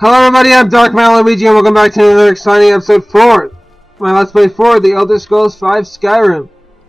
Hello everybody, I'm Dark Luigi, and welcome back to another exciting episode 4. My Let's Play 4, The Elder Scrolls V Skyrim.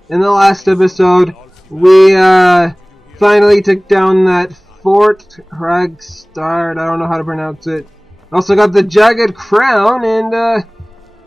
In the last episode, we uh, finally took down that Fort Hraggstad, I don't know how to pronounce it. Also got the Jagged Crown, and uh,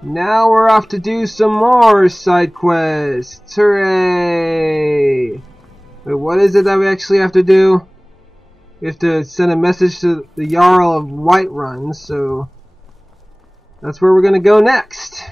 now we're off to do some more side quests. Hooray! Wait, what is it that we actually have to do? We have to send a message to the Jarl of Whiterun, so that's where we're gonna go next.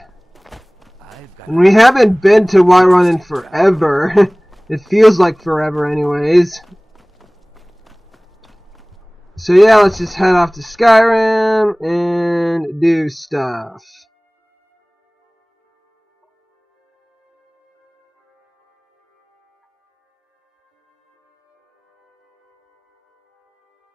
And we haven't been to Whiterun in forever. it feels like forever anyways. So yeah, let's just head off to Skyrim and do stuff.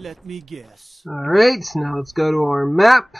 Let me guess. Alright, so now let's go to our map.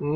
And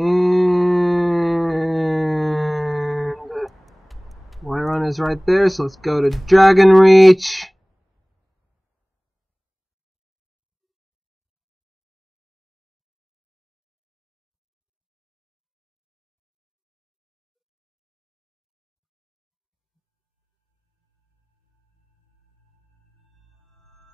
Whiterun is right there, so let's go to Dragonreach.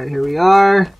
Alright, here we are.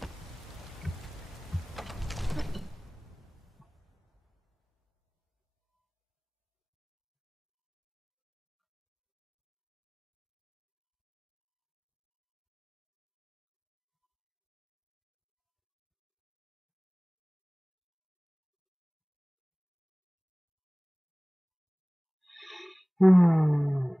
Hmm.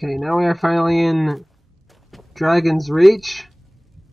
Okay, now we are finally in Dragon's Reach.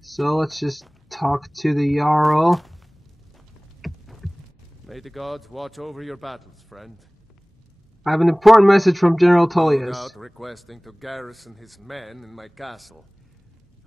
So let's just talk to the Jarl. May the gods watch over your battles, friend. I have an important message from General No Tullius. requesting to garrison his men in my castle.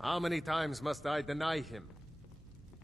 How many times must I deny him?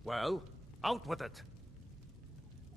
Well, out with it.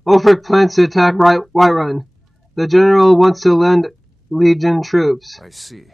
Ulfric plans to attack right Whiterun. The general wants to lend Legion troops. I see.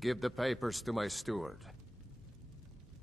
Give the papers to my steward.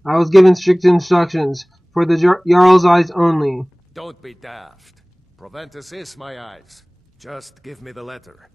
I was given strict instructions for the Jarl's eyes only. Don't be daft. Proventus is my eyes. Just give me the letter.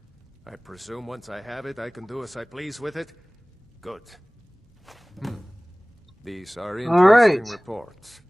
I presume once I have it, I can do as I please with it? Good. Hmm. These are interesting All right. reports.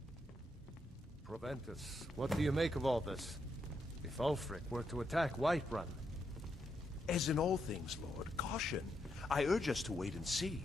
Proventus, what do you make of all this? If Ulfric were to attack Whiterun, As in all things, Lord, caution. I urge us to wait and see.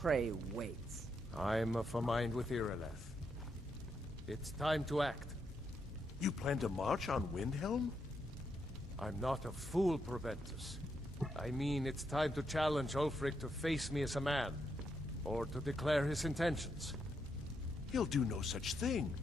Pray waits. I'm of a mind with Irileth. It's time to act. You plan to march on Windhelm? I'm not a fool, Proventus. I mean, it's time to challenge Ulfric to face me as a man, or to declare his intentions. He'll do no such thing.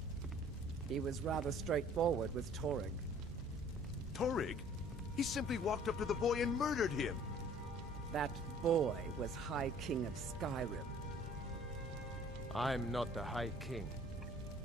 He was rather straightforward with Torygg. Torygg, he simply walked up to the boy and murdered him. That boy was High King of Skyrim. I'm not the High King,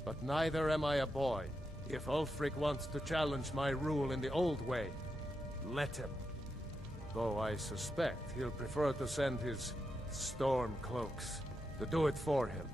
but neither am I a boy. If Ulfric wants to challenge my rule in the old way, let him. Though I suspect he'll prefer to send his storm cloaks to do it for him.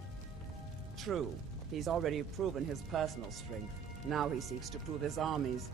True, he's already proven his personal strength. Now he seeks to prove his armies.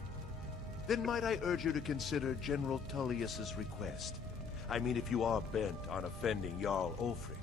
Then might I urge you to consider General Tullius's request? I mean, if you are bent on offending Jarl Ulfric.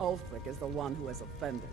Ulfric is the one who has offended.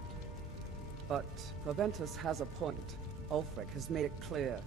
But Proventus has a point. Ulfric has made it clear.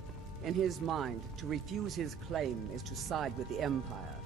In his mind, to refuse his claim is to side with the Empire.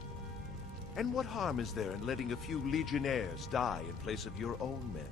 And what harm is there in letting a few legionnaires die in place of your own men?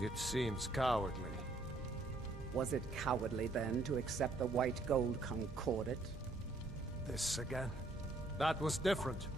It seems cowardly. Was it cowardly then to accept the white gold concordat? This again. That was different.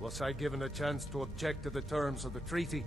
Was I given a chance to object to the terms of the treaty?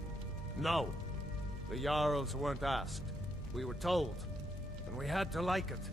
No. The Jarls weren't asked. We were told. And we had to like it.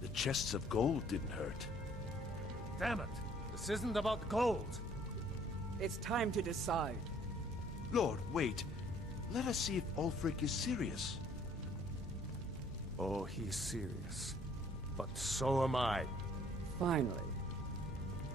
The chests of gold didn't hurt. Damn it! This isn't about gold! It's time to decide. Lord, wait. Let us see if Ulfric is serious. Oh, he's serious. But so am I. Finally.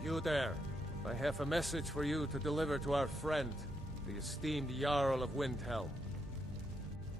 You there. I have a message for you to deliver to our friend, the esteemed Jarl of Windhelm.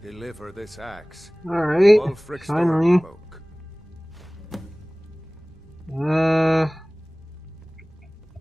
Deliver this axe. Alright, Ulfric's finally. Stormcloak. Uh.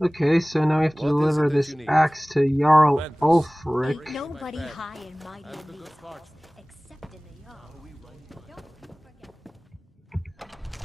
Okay, so now we have to What is it deliver this axe to Jarl Ventus. Ulfric. Bring Nobody high and mighty And in the these good halls, fortune. except in the Jarl.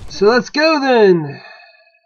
So let's go then.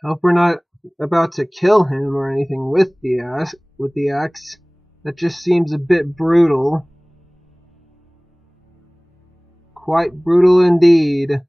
Hope we're not about to kill him or anything with the axe. With the axe, that just seems a bit brutal. Quite brutal indeed.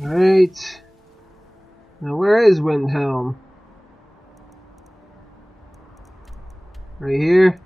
Right. Now where is Windhelm? Right here.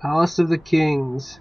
Palace of the Kings.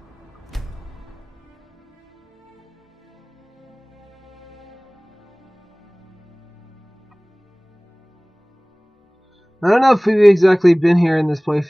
I don't know if we've exactly been here in this play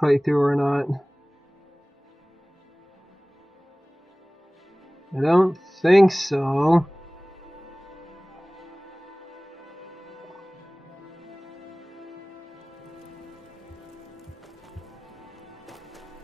playthrough or not. I don't think so.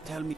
Tell me.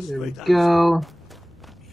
Won't give Alright, us a there we go.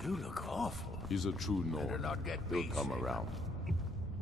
You look awful. He's a true Nord. not get He'll come around.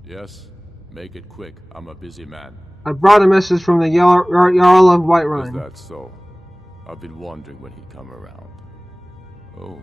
Yes? Make it quick. I'm a busy man. I brought a message from the Jarl, Jarl of Is Whiterun. that so? I've been wondering when he'd come around. Oh,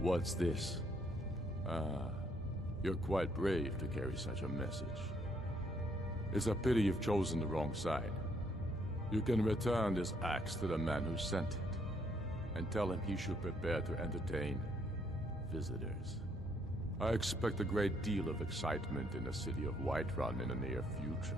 what's this? Ah, you're quite brave to carry such a message. It's a pity you've chosen the wrong side. You can return this axe to the man who sent it, and tell him he should prepare to entertain visitors. I expect a great deal of excitement in the city of Whiterun in the near future.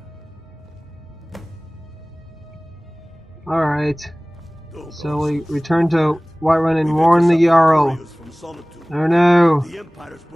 Alright. So we return to Whiterun and warn the Jarl. Oh no.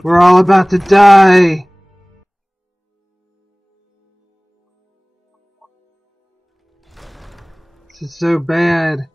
We're all about to die. This is so bad.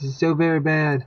This is so very bad.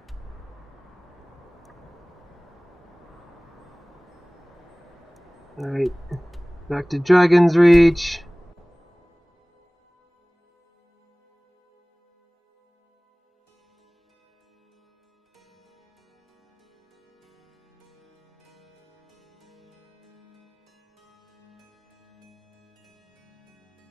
Alright. Back to Dragon's Reach.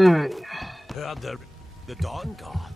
Alright. The, the Dawn God.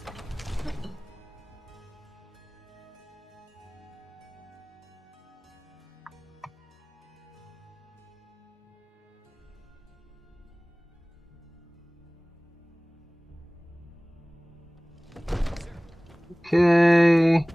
Okay.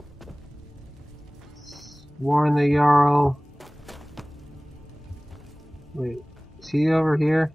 Warn the Jarl. Wait, is he over here?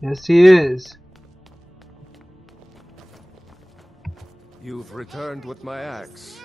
Yes, he is. You've returned with my axe.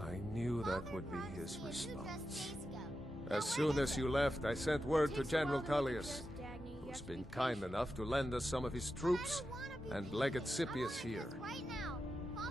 I knew that would be his response. As soon as you left, I sent word to General Tullius, who's been kind enough to lend us some of his troops, and Legate Scipius here.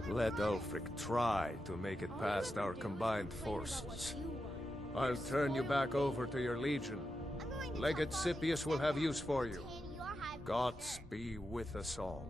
Let Ulfric try to make it past our combined forces. I'll turn you back over to your legion. Legate Scipius will have use for you. Gods be with us all.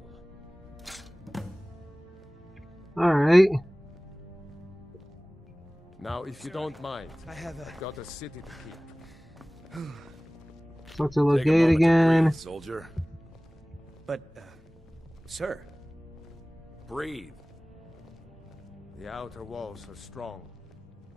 Alright. Now, if you don't mind, I have a. I've got a city to keep. Talk to Take a Legate again. breathe, soldier. But, uh, sir. Breathe. The outer walls are strong,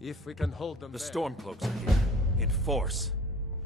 If we can hold them The there. Stormcloaks are here. In force.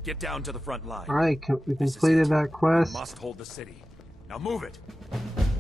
Get down to the front line. Alright, co- we This completed it. that We quest. must hold the city. Now move it.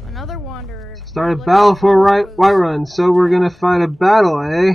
Another wanderer. Start a battle for right those- Whiterun, so we're gonna fight a battle, eh?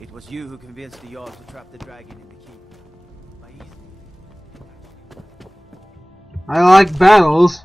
It was you who convinced the Jarl to trap the dragon in the keep. By easy. I like battles.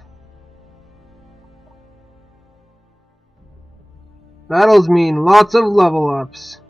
Battles mean lots of level ups.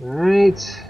Alright.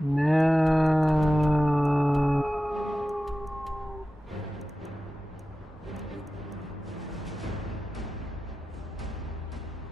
Now.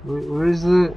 Where, where's the?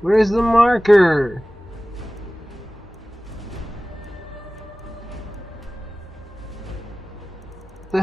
Where's the marker?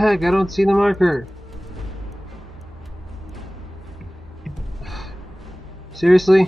Heck, I don't see the marker. Seriously?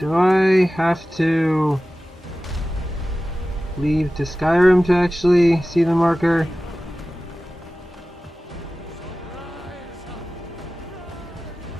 Do I have to leave to Skyrim to actually see the marker?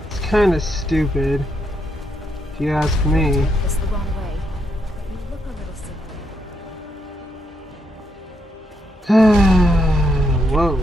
It's kind of stupid, if you ask me. Whoa.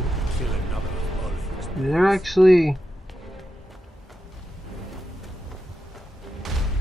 There actually...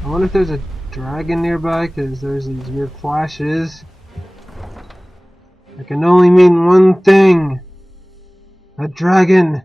I wonder if there's a dragon nearby, because there's these weird flashes. That can only mean one thing. A dragon.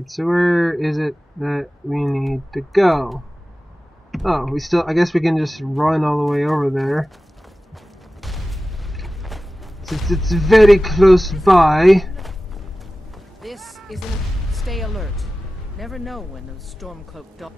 Alright, so where is it that we need to go? Oh, we still, I guess we can just run all the way over there. Since it's very close by. This is an stay alert. Never know when those Stormcloak dogs.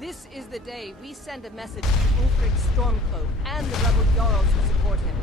This is the day we send a message to Ulfric Stormcloak and the rebel Jarls who support him.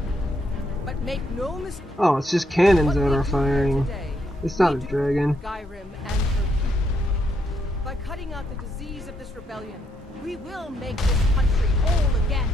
But make no mistake. Oh, it's just cannons that are firing. today, It's not a dragon. Skyrim and her people. By cutting out the disease of this rebellion, we will make this country whole again.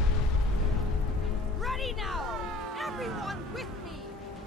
Ready now! Everyone with me!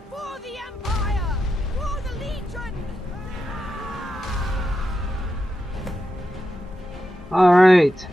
For the Empire! For the Legion! Alright.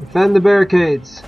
Defend the barricades.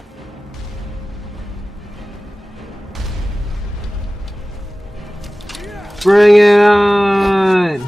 Bring it on!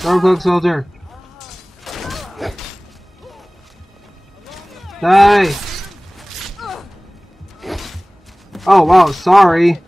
Stormcloak soldier. Die! Oh wow, sorry.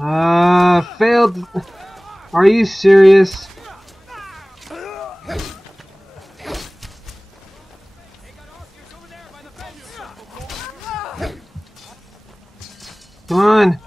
Uh, failed. Are you serious? Come on.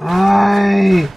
Aye.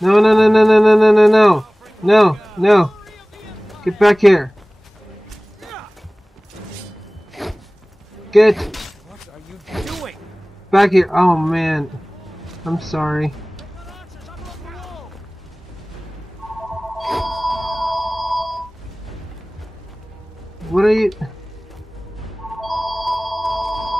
No, no, no, no, no, no, no, no, no. No, no. Get back here. Get What are you doing? back here. Oh man. I'm sorry. What are you?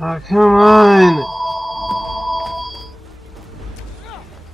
Oh, come on!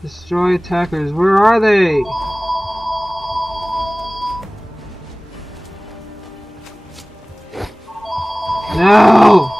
Destroy attackers. Where are they? No!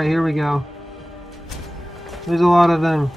Alright, here we go. There's a lot of them.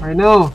I know.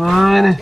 Bird.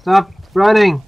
Stop running.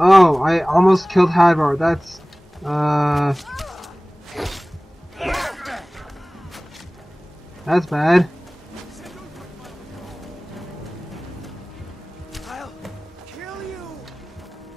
Oh, I almost killed Hadvar. That's, uh... That's bad.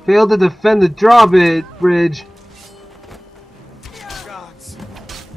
Failed to defend the drawbridge. Gods.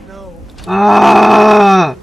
No. Ah!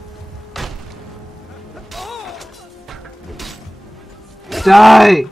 Die!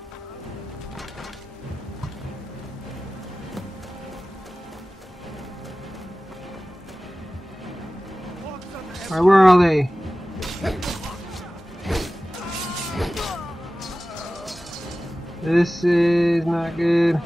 Alright, where are they? This is not good.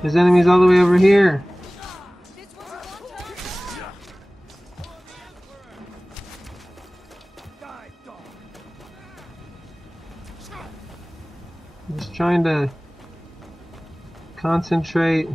There's enemies all the way over here. I'm just trying to concentrate.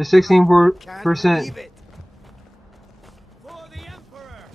There's 16 Can't percent. For the Emperor.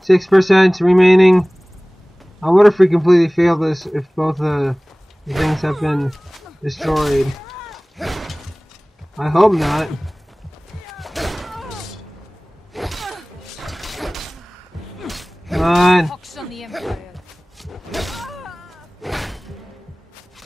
Six percent remaining. I wonder if we completely failed this if both uh, the things have been destroyed. I hope not. Come on, Pox on the Empire.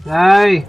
die!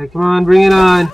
Alright, come on, bring it on.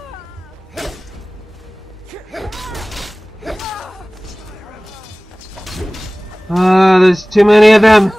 Ah, there's too many of them.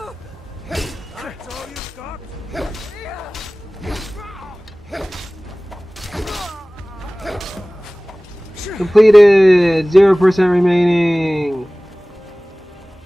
Completed! Zero percent remaining.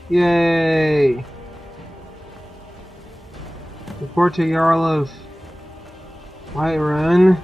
Yay! Report to Jarl of Whiterun.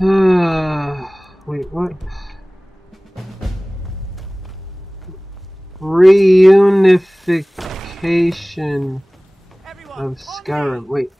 Wait, what? Reunification Everyone, of Skyrim. Wait.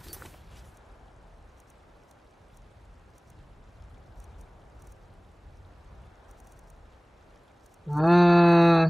Uh,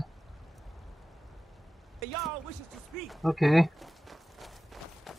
The Jarl wishes to speak. okay.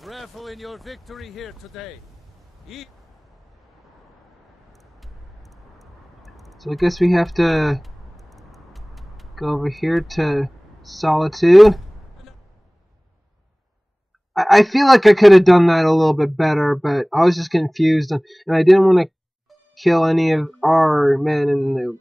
Revel in your victory here today. So I guess we have to go over here to Solitude. I, I feel like I could have done that a little bit better, but I was just confused and, I didn't want to kill any of our men and the,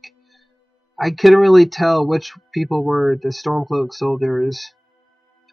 I couldn't really tell which people were the Stormcloak soldiers.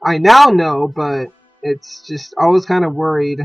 I now know, but it's just I was kind of worried.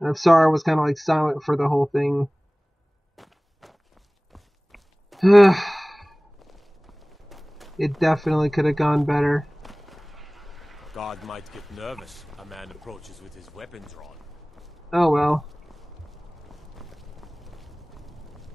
I'm sorry I was kind of like silent for the whole thing. it definitely could have gone better. God might get nervous. A man approaches with his weapon drawn. Oh well.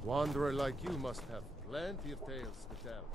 Wanderer like you must have plenty of tales to tell.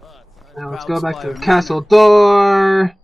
But Now let's go back to the Castle Door.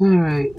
Alright.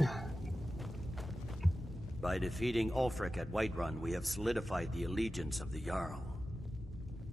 By defeating Ulfric at Whiterun, we have solidified the allegiance of the Jarl.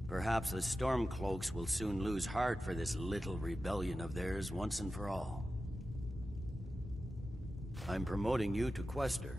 Perhaps the Stormcloaks will soon lose heart for this little rebellion of theirs once and for all. I'm promoting you to Quaestor.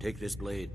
Take this blade,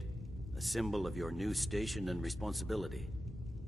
a symbol of your new station and responsibility.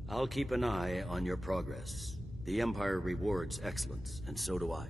I'll keep an eye on your progress. The Empire rewards excellence, and so do I.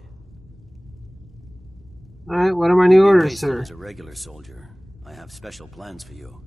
Alright, what are my new Be orders, faithful sir? As a regular soldier, I have special plans for you.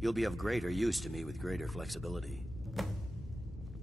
You'll be of greater use to me with greater flexibility.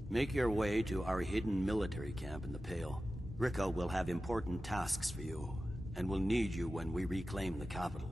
Make your way to our hidden military camp in the Pale. Rikke will have important tasks for you, and will need you when we reclaim the capital.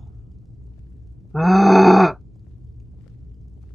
Ah!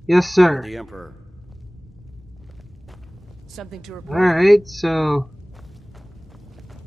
Yes, sir. The Emperor. Something to report. Alright, so...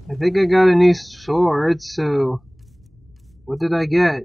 I think I got a new sword, so... What did I get?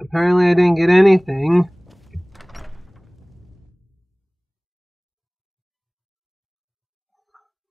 Apparently I didn't get anything.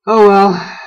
Oh well.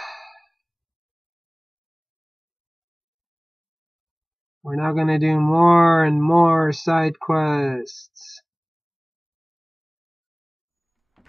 We're now gonna do more and more side quests.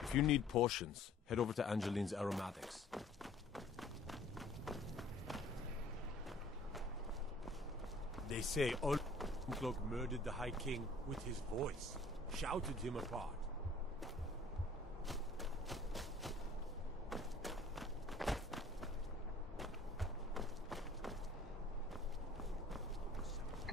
If you need potions, head over to Angeline's Aromatics. They say Cloak murdered the High King with his voice, shouted him apart.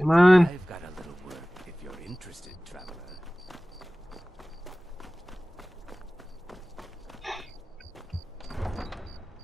Come on. I've got a little work if you're interested, traveler.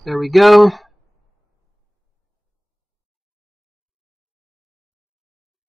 There we go.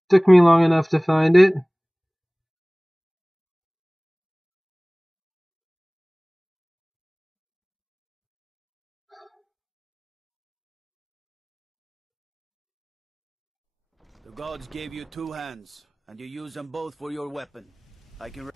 Took me long enough to find it. Gods gave you two hands, and you use them both for your weapon. I can.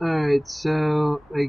Alright, so I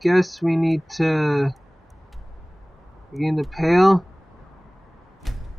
guess we need to begin the Pale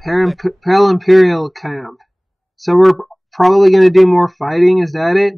Pale, Pale Imperial Camp. So we're probably going to do more fighting, is that it?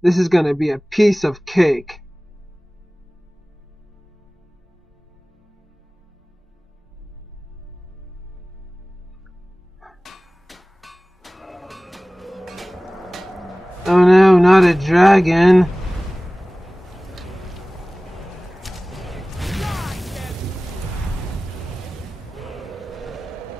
This is going to be a piece of cake. Oh no, not a dragon.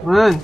Run.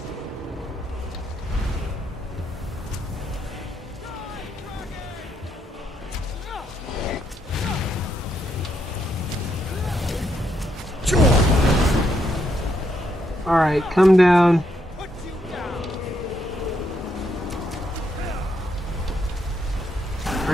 Alright, come down.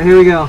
Alright, here we go.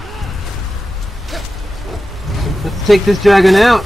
Let's take this dragon out.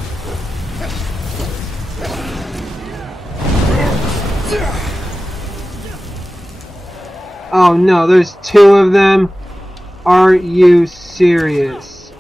Oh no, there's two of them? Are you serious?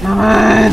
Come on!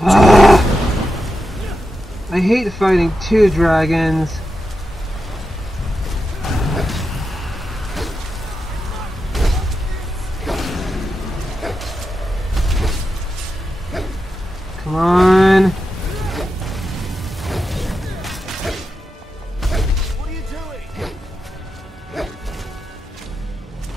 Ah! I hate fighting two dragons.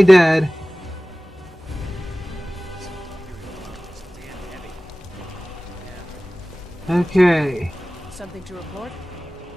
Finally dead. Okay. Something to report?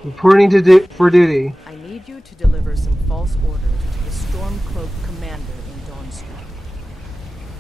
Reporting to du for duty. I need you to deliver some false orders to the Stormcloak commander in Dawnstar.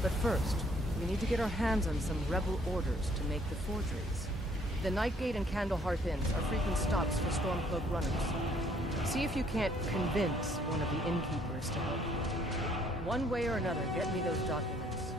But first, we need to get our hands on some rebel orders to make the forgeries. The Nightgate and Candlehearth Inns are frequent stops for Stormcloak runners. See if you can't convince one of the innkeepers to help. One way or another, get me those documents.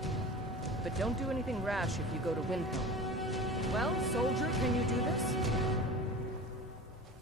But don't do anything rash if you go to Windhelm. Well, soldier, can you do this?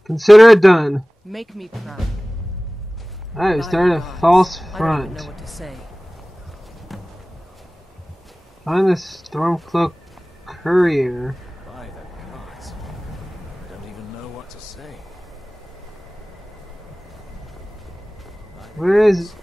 Consider it done. Make me proud. We By started a false I front. know what to say. Find the Stormcloak courier. By the gods. I don't even know what to say. Where is...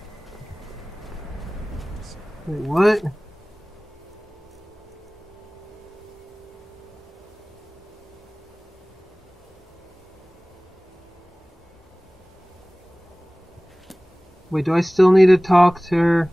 Wait, what? Wait, do I still need to talk to her?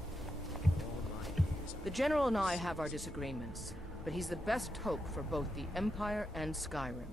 The General and I have our disagreements, but he's the best hope for both the Empire and Skyrim.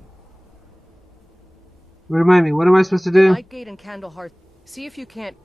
Remind me, what am I supposed to do? Nightgate and Candlehearth. See if you can't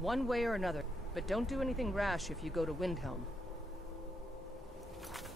one way or another, but don't do anything rash if you go to Windhelm.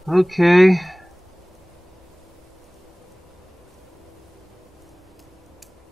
Okay.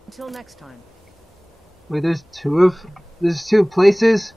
Until next time. Wait, there's two of... There's two places?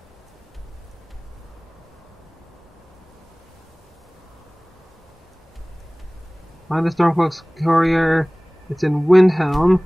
Find the Stormcloak's courier. It's in Windhelm.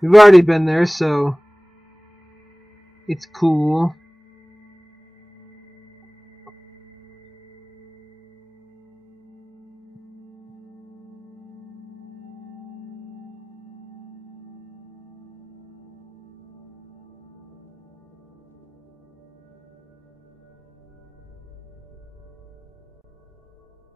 We've already been there, so... It's cool.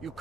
You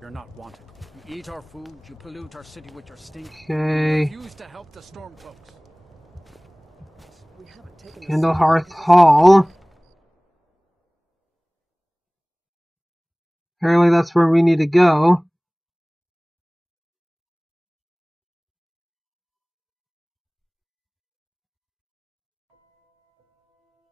You're not wanted. You eat our food, you pollute our city with your stink. Okay. You refuse to help the Stormcloaks. We haven't taken this- Candlehearth Hall. Apparently that's where we need to go.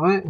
What?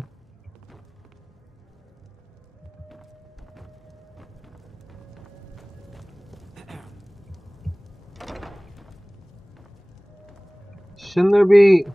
Shouldn't there be...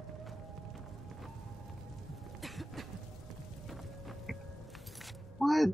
What?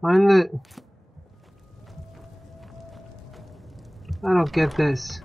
Find the... I don't get this.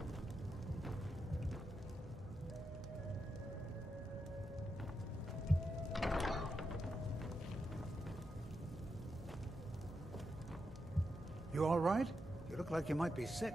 Might be sick.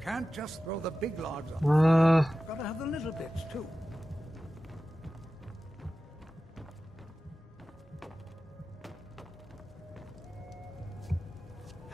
Can't just throw the big logs on. Uh... Gotta have the little bits, too.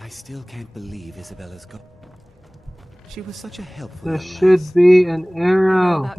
I still can't believe Isabella's gone. She was such a helpful There should lass. be an Know arrow.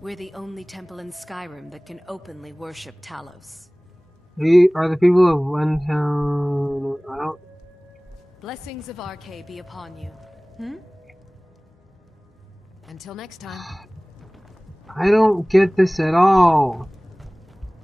We're the only temple in Skyrim that can openly worship Talos. We are the people of Windhelm. I don't. Blessings of Arkay be upon you. Hmm? Until next time. I don't get this at all.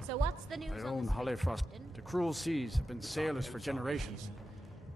So what's the news I on own the The cruel seas have been sailors for generations.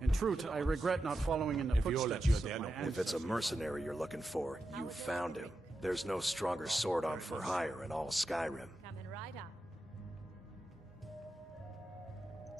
In truth, I regret not following in the If you're footsteps let of you my then, If it's a mercenary you're looking for, you found him. There's no stronger sword on for hire in all Skyrim.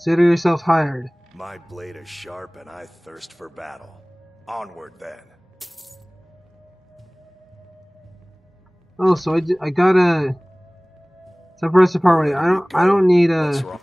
Consider yourself hired. My blade is sharp and I thirst for battle. Onward then. Oh, so I, d- I gotta. Separate the part way. I don't. I don't need a.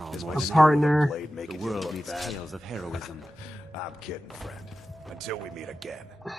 Oh, Is more A partner. The world look needs bad? tales of heroism. I'm kidding, friend. Until we meet again.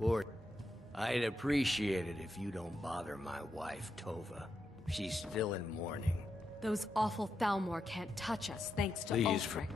Or I'd appreciate it if you don't bother my wife, Tova. She's still in mourning. Those awful Thalmor can't touch us thanks to Please, Ulfric.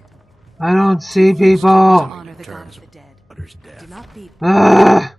I don't see people. Honor the god of the dead. Daughter's death. Do not be Ah!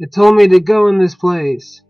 It told me to go in this place.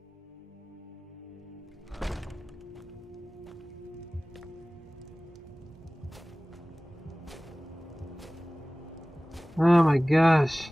Oh my gosh.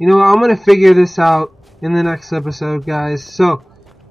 You know what, I'm gonna figure this out in the next episode, guys. So,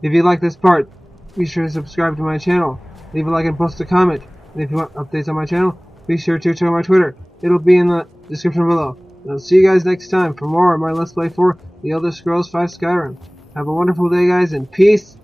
if you like this part, be sure to subscribe to my channel. Leave a like and post a comment. And if you want updates on my channel, be sure to check out my Twitter. It'll be in the description below. And I'll see you guys next time for more of my Let's Play for The Elder Scrolls V Skyrim. Have a wonderful day, guys, and peace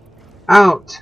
out!